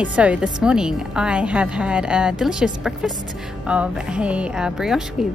Okay, so this morning I have had a delicious breakfast of a uh, brioche with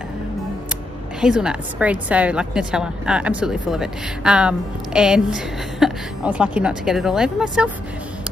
um, hazelnut spread, so like Nutella, uh, absolutely full of it. Um, and I was lucky not to get it all over myself.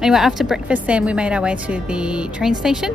Anyway, after breakfast, then we made our way to the train station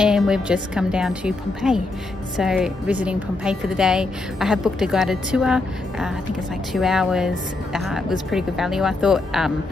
and we've just come down to Pompeii. So visiting Pompeii for the day. I have booked a guided tour. Uh, I think it's like two hours. Uh, it was pretty good value, I thought. Um,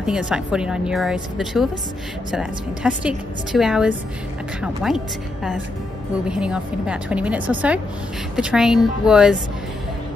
I think it's like 49 euros for the two of us, so that's fantastic. It's two hours. I can't wait. Uh, we'll be heading off in about 20 minutes or so. The train was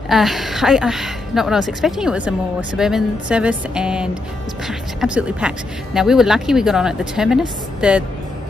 uh, I, uh, not what I was expecting. It was a more suburban service and it was packed, absolutely packed. Now we were lucky. We got on at the terminus, the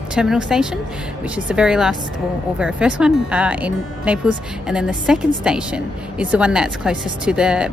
terminal station, which is the very last or, or very first one uh, in Naples, and then the second station is the one that's closest to the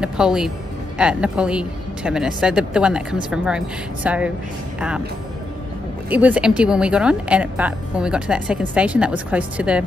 Napoli, uh, Napoli terminus, so the, the one that comes from Rome. So um, it was empty when we got on, and but when we got to that second station, that was close to the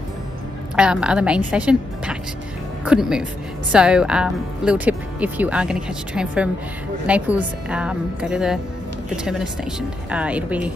um, other main station, packed, couldn't move. So um, little tip: if you are going to catch a train from Naples, um, go to the the terminus station. Uh, it'll be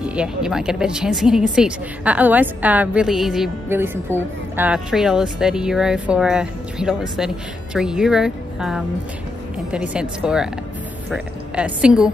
yeah, you might get a better chance of getting a seat. Uh, otherwise, uh, really easy, really simple. Uh, $3.30 euro for a $3.30, 3 euro um, and 30 cents for a, for a single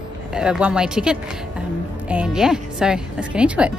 one-way ticket. Um, and yeah, so let's get into it.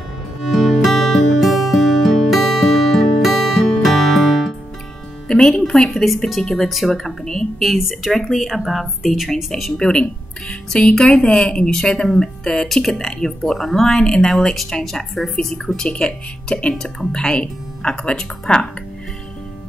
The meeting point for this particular tour company is directly above the train station building. So you go there and you show them the ticket that you've bought online, and they will exchange that for a physical ticket to enter Pompeii Archaeological Park.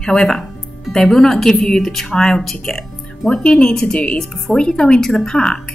However, they will not give you the child ticket. What you need to do is before you go into the park,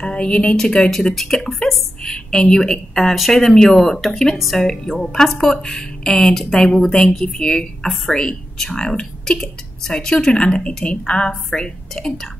uh, you need to go to the ticket office and you uh, show them your documents, so your passport, and they will then give you a free child ticket. So children under 18 are free to enter.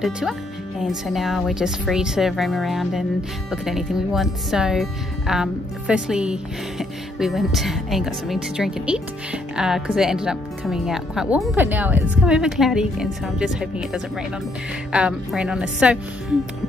Guided tour and so now we're just free to roam around and look at anything we want. So um, firstly we went and got something to drink and eat because uh, it ended up coming out quite warm but now it's come over cloudy again so I'm just hoping it doesn't rain on um, rain on us. So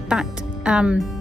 but um,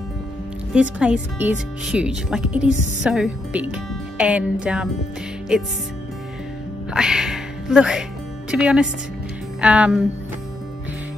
this place is huge. Like it is so big. And um, it's look to be honest um,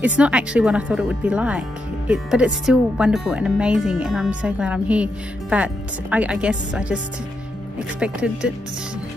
it's not actually what I thought it would be like. It, but it's still wonderful and amazing and I'm so glad I'm here. But I, I guess I just expected it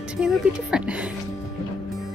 to be a little bit different.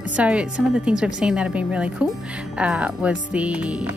So some of the things we've seen that have been really cool uh, was the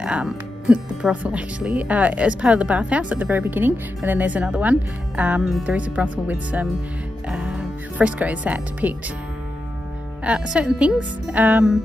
um, the brothel actually uh, as part of the bathhouse at the very beginning and then there's another one um, there is a brothel with some uh, frescoes that depict uh, certain things um,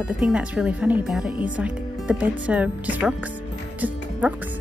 but the thing that's really funny about it is like the beds are just rocks, just rocks.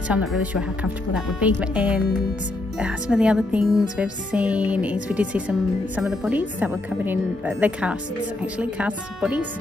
So I'm not really sure how comfortable that would be. And uh, some of the other things we've seen is we did see some some of the bodies that were covered in uh, the casts, actually casts of bodies.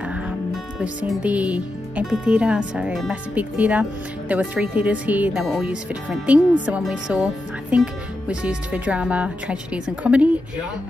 Um, we've seen the amphitheatre, so massive big theatre. There were three theatres here, they were all used for different things. The one we saw, I think, was used for drama, tragedies and comedy.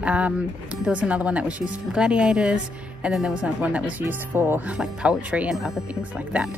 Um, there was another one that was used for gladiators, and then there was another one that was used for like poetry and other things like that.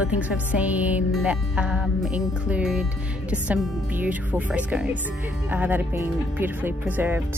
In um, include just some beautiful frescoes uh, that have been beautifully preserved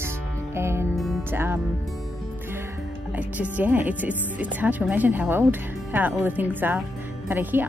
and um, it just yeah it's it's it's hard to imagine how old all the things are that are here.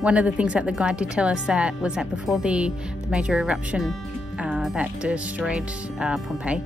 One of the things that the guide did tell us that was that before the, the major eruption uh, that destroyed uh, Pompeii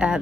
uh,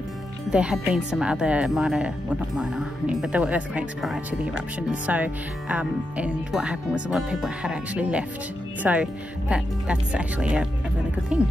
there had been some other minor, well not minor, I mean, but there were earthquakes prior to the eruption. So, um, and what happened was a lot of people had actually left. So that that's actually a, a really good thing.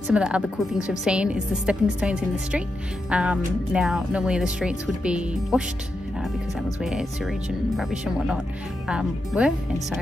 Some of the other cool things we've seen is the stepping stones in the street. Um, now, normally the streets would be washed uh, because that was where sewage and rubbish and whatnot um, were, and so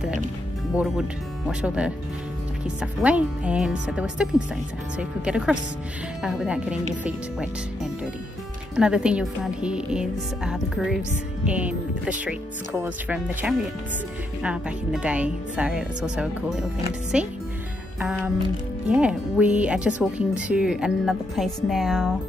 the water would wash all the his stuff away and so there were stepping stones out so you could get across uh, without getting your feet wet and dirty. Another thing you'll find here is uh, the grooves in the streets caused from the chariots uh, back in the day so that's also a cool little thing to see. Um, yeah, we are just walking to another place now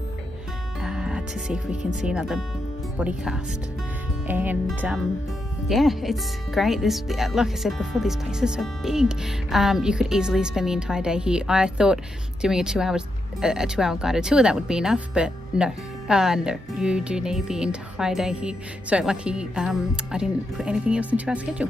uh, to see if we can see another body cast and um, yeah, it's great. This, like I said before, this place is so big. Um, you could easily spend the entire day here. I thought doing a two hours, a, two hour guided tour that would be enough, but no, uh, no, you do need the entire day here. So lucky, um, I didn't put anything else into our schedule.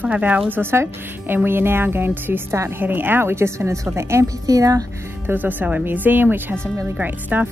Five hours or so. And we are now going to start heading out. We just went and saw the amphitheatre. There was also a museum which has some really great stuff.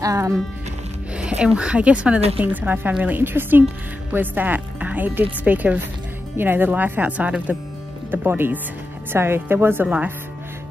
Um, and I guess one of the things that I found really interesting was that uh, it did speak of, you know, the life outside of the, the bodies. So there was a life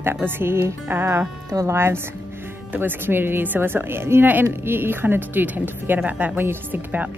that was here. Uh, there were lives, there was communities, there was, you know, and you, you kind of do tend to forget about that when you just think about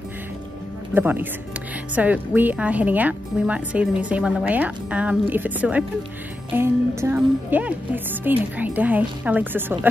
the bodies. So we are heading out. We might see the museum on the way out um, if it's still open. And um, yeah, it's been a great day. Legs are though.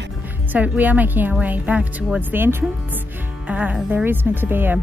so we are making our way back towards the entrance. Uh, there is meant to be a,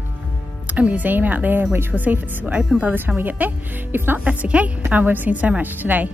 a, museum out there, which we'll see if it's still open by the time we get there. If not, that's okay. Um, we've seen so much today.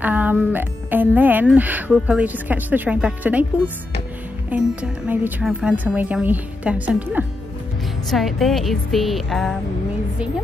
Um, and then we'll probably just catch the train back to Naples and uh, maybe try and find somewhere yummy to have some dinner. So there is the um, museum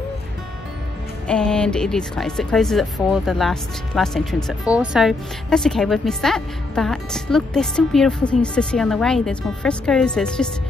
and it is closed. It closes at four, the last last entrance at four, so that's okay, we've missed that. But look, there's still beautiful things to see on the way. There's more frescoes, there's just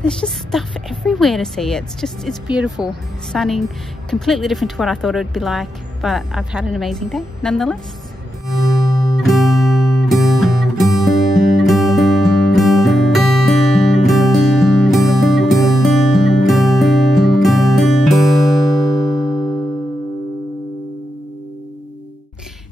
there's just stuff everywhere to see. It's just it's beautiful, stunning, completely different to what I thought it would be like, but I've had an amazing day nonetheless.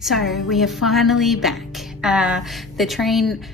So we are finally back. Uh, the train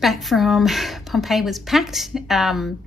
back from Pompeii was packed. Um,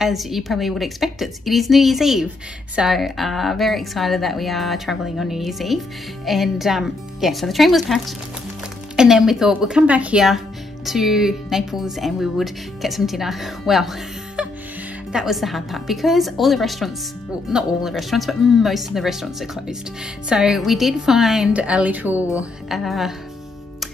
as you probably would expect it. It is New Year's Eve, so uh, very excited that we are traveling on New Year's Eve. And um, yeah, so the train was packed, and then we thought we'll come back here to Naples and we would get some dinner. Well, that was the hard part because all the restaurants, well, not all the restaurants, but most of the restaurants are closed. So we did find a little uh,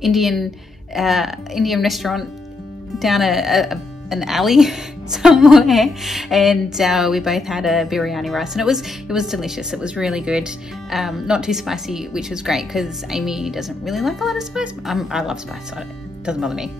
Indian uh, Indian restaurant down a, a an alley somewhere and uh, we both had a biryani rice and it was it was delicious. It was really good. Um, not too spicy which was great because Amy doesn't really like a lot of spice I love spice so it doesn't bother me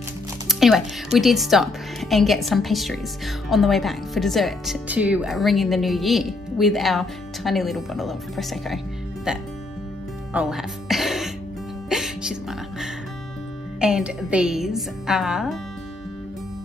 Anyway, we did stop and get some pastries on the way back for dessert to ring in the new year with our tiny little bottle of Prosecco that I'll have. She's mine. And these are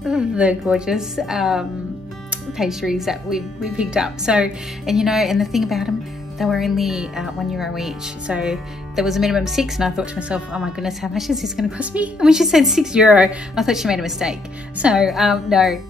the gorgeous um, pastries that we, we picked up. So, and you know, and the thing about them, they were only uh, one euro each. So there was a minimum six, and I thought to myself, oh my goodness, how much is this going to cost me? And when she said six euro, I thought she made a mistake. So um, no,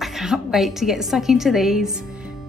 I can't wait to get stuck into these.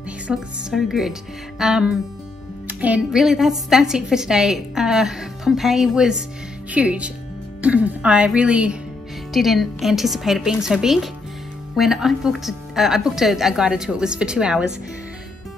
These look so good. Um, and really, that's that's it for today. Uh, Pompeii was huge. I really didn't anticipate it being so big. When I booked, uh, I booked a, a guided tour. It was for two hours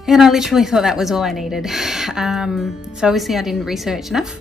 and I literally thought that was all I needed. Um, so obviously I didn't research enough.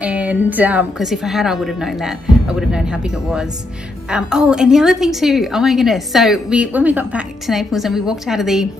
And because um, if I had I would have known that. I would have known how big it was. Um, oh and the other thing too oh my goodness. So we when we got back to Naples and we walked out of the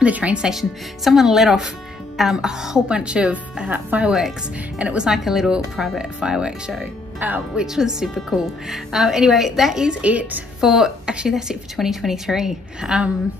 the train station someone let off um, a whole bunch of uh, fireworks. And it was like a little private fireworks show uh, which was super cool. Uh, anyway that is it for actually that's it for 2023 um,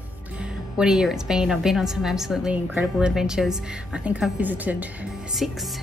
what a year it's been. I've been on some absolutely incredible adventures. I think I've visited six,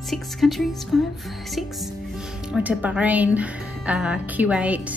six countries, five, six. I went to Bahrain, uh, Kuwait,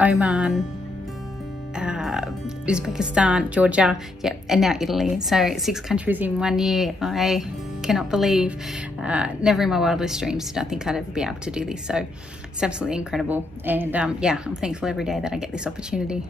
Oman, uh, Uzbekistan, Georgia, yep, and now Italy. So six countries in one year. I cannot believe, uh, never in my wildest dreams did I think I'd ever be able to do this. So it's absolutely incredible. And um, yeah, I'm thankful every day that I get this opportunity.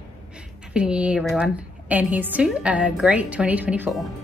Happy New Year, everyone. And here's to a great 2024.